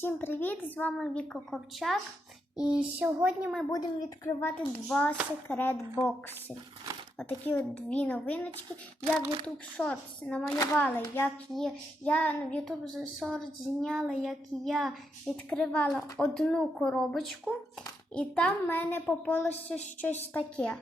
Всім привіт! З вами Віка Ковчак. І сьогодні ми будемо відкривати два секрет-бокси. Отакі от дві новиночки. Я в YouTube Shorts намалювала, як є. Я в YouTube Shorts зняла, як я відкривала одну коробочку, і там в мене попалося щось таке.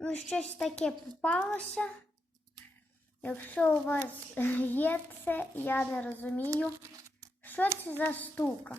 Ну, щось таке попалося. Якщо у вас є це, я не розумію, що це за штука.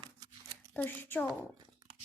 То що,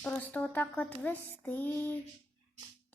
просто отак от вести,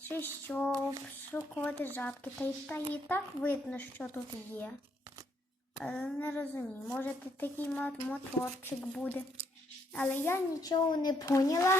чи що, обшукувати жабки. Та і, та і так видно, що тут є. Але не розумію, може такий моторчик буде. Але я нічого не поняла.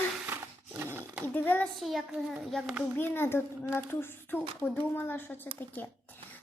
І дивилася, як, як дубіна на ту штуку думала, що це таке.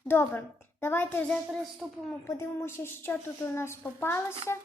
Добре, давайте вже приступимо, подивимося, що тут у нас попалося.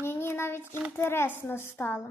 Мені навіть інтересно стало.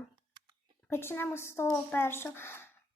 Почнемо з того першого.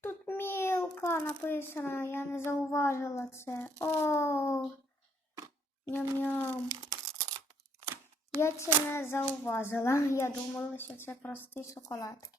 Тут мілка написана, я не зауважила це. О, ням-ням. Я це не зауважила. Я думала, що це прості шоколадки.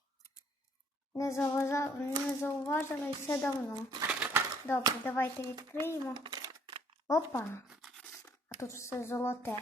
Не, зауважила і все давно. Добре, давайте відкриємо. Опа. А тут все золоте.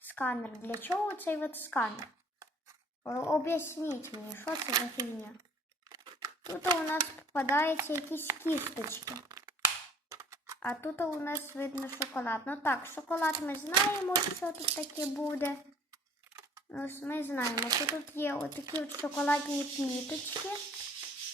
Сканер. Для чого цей от сканер? Об'ясніть мені, що це за фігня? Тут у нас попадаються якісь кісточки. А тут у нас видно шоколад. Ну так, шоколад ми знаємо, що тут таке буде. Ось ми знаємо, що тут є отакі от шоколадні пліточки.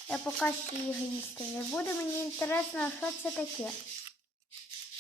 Я поки що їх їсти не буду. Мені інтересно, що це таке.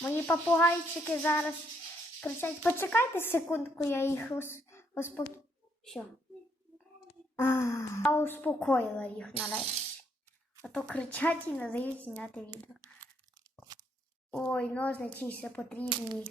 Мої попугайчики зараз кричать. Почекайте секундку, я їх ус... Що? А, успокоїла їх нарешті. А то кричать і не дають зняти відео. Ой, ножниці ще потрібні.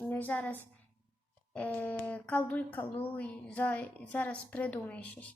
Ну і зараз е, калдуй, калдуй, за, зараз придумаю щось.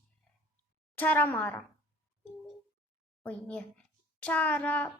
Чарамара. Ой, ні. Чара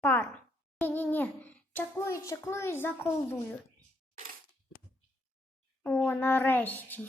пара. Ні-ні-ні. Чаклую, чаклую, заколдую. О, нарешті.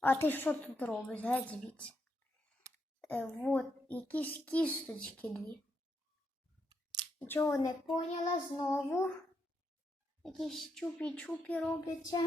А ти що тут робиш? Геть звідси. Е, вот, якісь кісточки дві. Нічого не поняла знову. Якісь чупі-чупі робляться.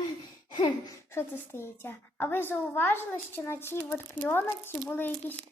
Що це стається? А ви зауважили, що на цій от кльоноці були якісь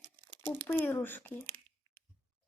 пупирушки?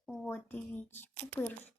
От, дивіться, пупирушки.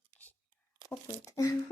Попит.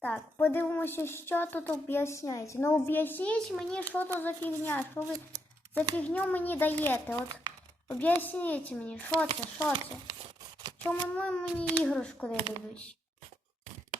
Так, подивимося, що тут об'ясняється. Ну, об'ясніть мені, що то за фігня, що ви за фігню мені даєте. От об'ясніть мені, що це, що це. Чому ви мені іграшку не дають?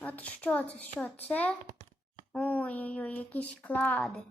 От що це, що це? Ой-ой-ой, якісь клади.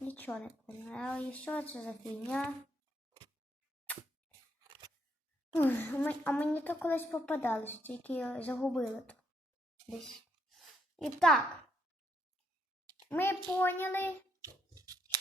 Нічого не понимаю. І що це за фігня? А мені то колись попадалось, тільки я загубила то десь. І так, ми поняли,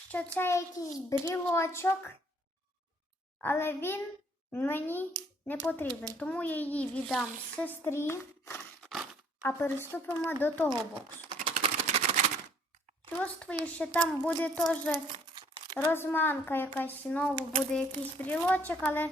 що це якийсь брілочок, але він мені не потрібен, тому я її віддам сестрі, а переступимо до того боксу. Чувствую, що там буде теж розманка якась, знову буде якийсь брілочок, але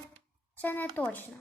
це не точно.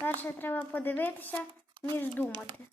Перше треба подивитися, ніж думати.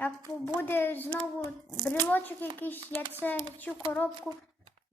Як буде знову брілочок якийсь, я це цю коробку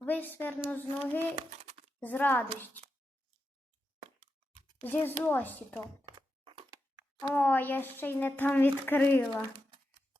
висверну з ноги з радості. Зі злості тобто. О, я ще й не там відкрила.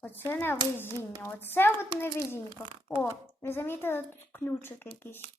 Оце не везіння. Оце от не везінько. О, ви замітили тут ключик якийсь.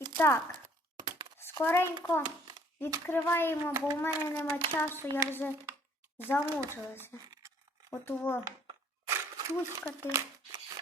І так, скоренько відкриваємо, бо в мене нема часу, я вже замучилася. От його чускати.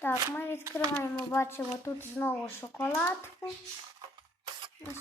Так, ми відкриваємо, бачимо тут знову шоколадку.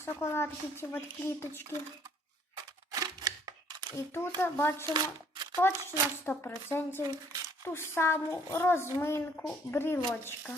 Шоколадки ці от кліточки. І тут бачимо точно 100% ту саму розминку брілочка.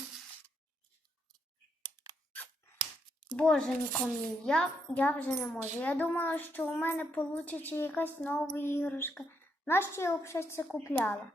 Боженько мій, я, я вже не можу. Я думала, що у мене вийде якась нова іграшка. Нащо я взагалі це купляла?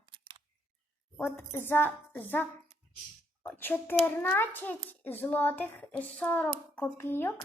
От за, за 14 злотих 40 копійок.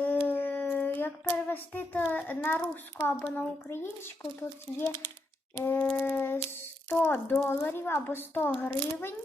Е, як перевести то на русську або на українську, тут є е, 100 доларів або 100 гривень.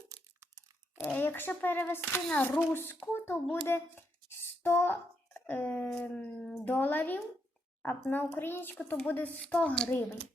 Е, якщо перевести на русську, то буде 100 е, доларів, а на українську то буде 100 гривень.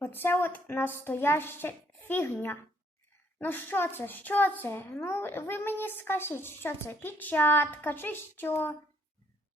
Оце от настояща фігня. Ну що це? Що це? Ну, ви мені скажіть, що це? Печатка чи що?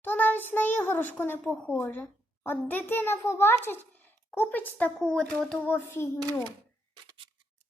То навіть на іграшку не похоже. От дитина побачить, купить таку от отову фігню.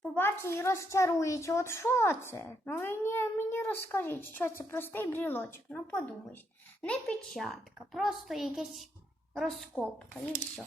Побачить і розчарується. От що це? Ну мені, мені розкажіть, що це простий брілочок. Ну подумай. Не печатка, просто якась розкопка і все.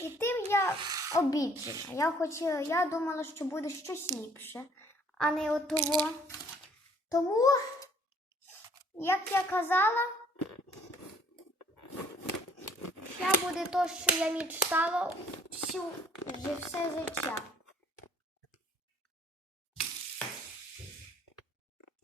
І тим я обіджена. Я хотіла, я думала, що буде щось ліпше, а не отого. Тому, як я казала, це буде то, що я мечтала всю все життя.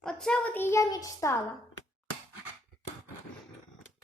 Оце от і я мечтала.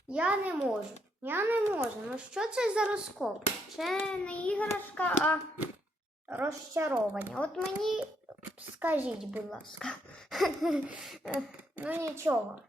Я не можу. Я не можу. Ну що це за розкоп? Це не іграшка, а розчаровані. От мені скажіть, будь ласка. ну нічого.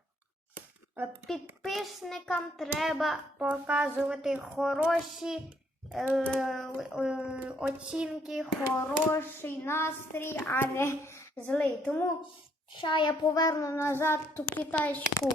Підписникам треба показувати хороші е, е, оцінки, хороший настрій, а не злий. Тому ще я поверну назад ту китайську.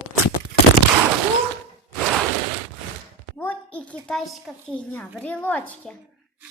Вот і китайська фігня, брілочки.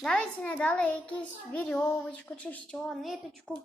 Навіть не дали якусь вірьовочку чи що, ниточку.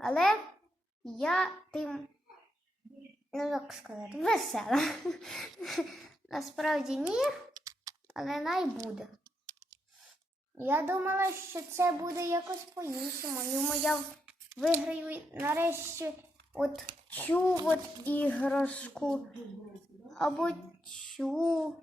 Але я тим, ну як сказати, весела. Насправді ні, але най буде. Я думала, що це буде якось по-іншому. Думаю, я виграю нарешті от цю от іграшку. Або цю.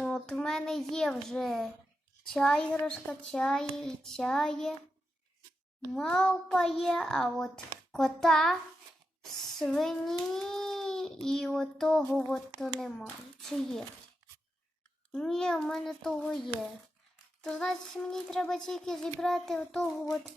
От у мене є вже ця іграшка, ця є і ця є. Мавпа є, а от кота, свині і от того от немає. Чи є? Ні, в мене того є. То значить мені треба тільки зібрати отого от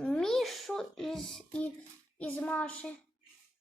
мішу із, і, із Маші.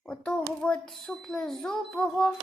Отого от суплезубого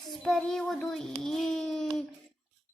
з періоду і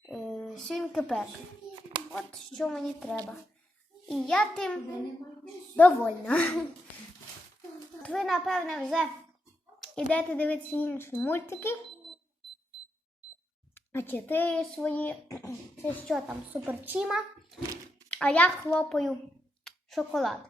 е, свинки Пепи. От що мені треба. І я тим довольна. От Ви, напевне, вже йдете дивитися інші мультики. А чи ти свої, це що там, суперчима, а я хлопаю шоколад.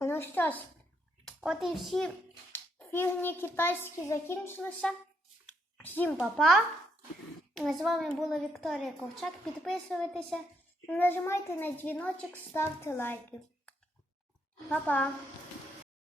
Ну що ж, от і всі фігні китайські закінчилися. Всім па-па. З вами була Вікторія Ковчак. Підписуйтеся, нажимайте на дзвіночок, ставте лайки. Па-па!